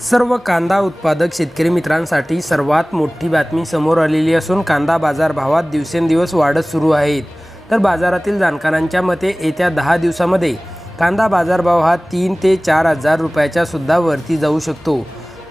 सर्व कांदा उत्पादक शेतकरी मित्रांसाठी सर्वात मोठी बातमी समोर आलेली असून कांदा बाजार भावात दिवसेंदिवस वाढत सुरू आहेत. तर बाजारातील जाणकारांच्या मते येत्या दहा दिवसामध्ये कांदा बाजारभाव हा तीन ते चार हजार रुपयाच्या सुद्धा वरती जाऊ शकतो.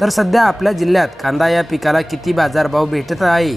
तर सध्या आपल्या जिल्ह्यात कांदा या पिकाला किती बाजारभाव भेटत आहे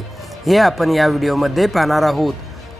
हे आपण या व्हिडिओमध्ये पाहणार आहोत.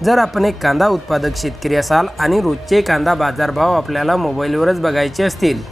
जर आपण एक कांदा उत्पादक शेतकरी असाल आणि रोजचे कांदा बाजारभाव आपल्याला मोबाईलवरच बघायचे असतील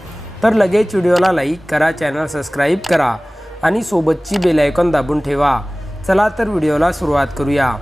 तर लगेच व्हिडिओला लाईक करा चॅनल सबस्क्राईब करा आणि सोबतची बेलायकॉन दाबून ठेवा. चला तर व्हिडिओला सुरुवात करूया.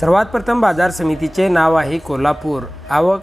सर्वात प्रथम बाजार समितीचे नाव आहे कोल्हापूर. आवक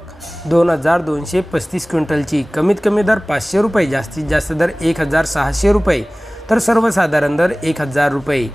दोन हजार दोनशे पस्तीस क्विंटलची. कमीत कमी दर पाचशे रुपये जास्तीत जास्त दर एक हजार सहाशे रुपये तर सर्वसाधारण दर एक हजार रुपये.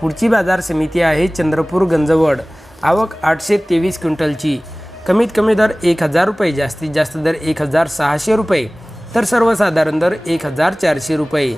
पुढची बाजार समिती आहे चंद्रपूर गंजवड. आवक आठशे तेवीस क्विंटलची. कमीत कमी दर एक हजार रुपये जास्तीत जास्त दर एक हजार सहाशे रुपये. तर सर्वसाधारण दर एक हजार चारशे रुपये.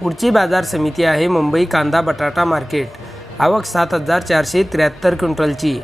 पुढची बाजार समिती आहे मुंबई कांदा बटाटा मार्केट. आवक सात हजार चारशे त्र्याहत्तर क्विंटलची.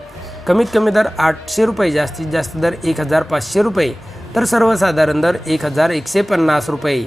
कमीत कमी दर आठशे रुपये जास्तीत जास्त दर एक हजार पाचशे रुपये. तर सर्वसाधारण दर एक हजार एकशे पन्नास रुपये.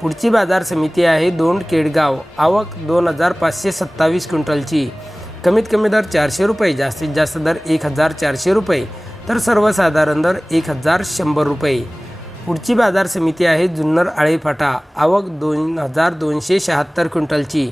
पुढची बाजार समिती आहे दोन केडगाव. आवक दोन हजार पाचशे सत्तावीस क्विंटलची. कमीत कमी दर चारशे रुपये जास्तीत जास्त दर एक हजार चारशे रुपये. तर सर्वसाधारण दर एक हजार शंभर रुपये. पुढची बाजार समिती आहे जुन्नर आळेफाटा. आवक दोन हजार दोनशे शहात्तर क्विंटलची.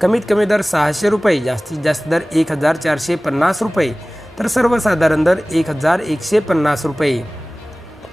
कमीत कमी दर सहाशे रुपये जास्तीत जास्त दर एक हजार चारशे पन्नास रुपये तर सर्वसाधारण दर एक हजार एकशे पन्नास रुपये.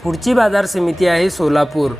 पुढची बाजार समिती आहे सोलापूर.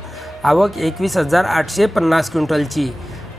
आवक एकवीस हजार आठशे पन्नास क्विंटलची.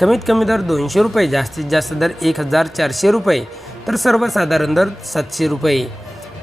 कमीत कमी दर दोनशे रुपये जास्तीत जास्त दर एक हजार चारशे रुपये तर सर्वसाधारण दर सातशे रुपये.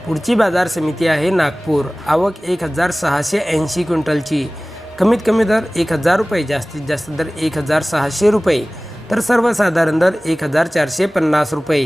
पुढची बाजार समिती आहे नागपूर. आवक एक हजार सहाशे ऐंशी क्विंटलची. कमीत कमी दर एक हजार रुपये जास्तीत जास्त दर एक हजार सहाशे रुपये. तर सर्वसाधारण दर एक हजार चारशे पन्नास रुपये.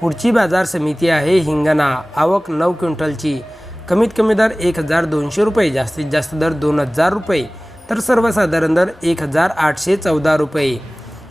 पुढची बाजार समिती आहे हिंगणा. आवक नऊ क्विंटलची. कमीत कमी दर एक हजार दोनशे रुपये जास्तीत जास्त दर दोन हजार रुपये. तर सर्वसाधारण दर एक हजार आठशे चौदा रुपये.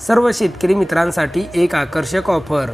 सर्व शेतकरी मित्रांसाठी एक आकर्षक ऑफर.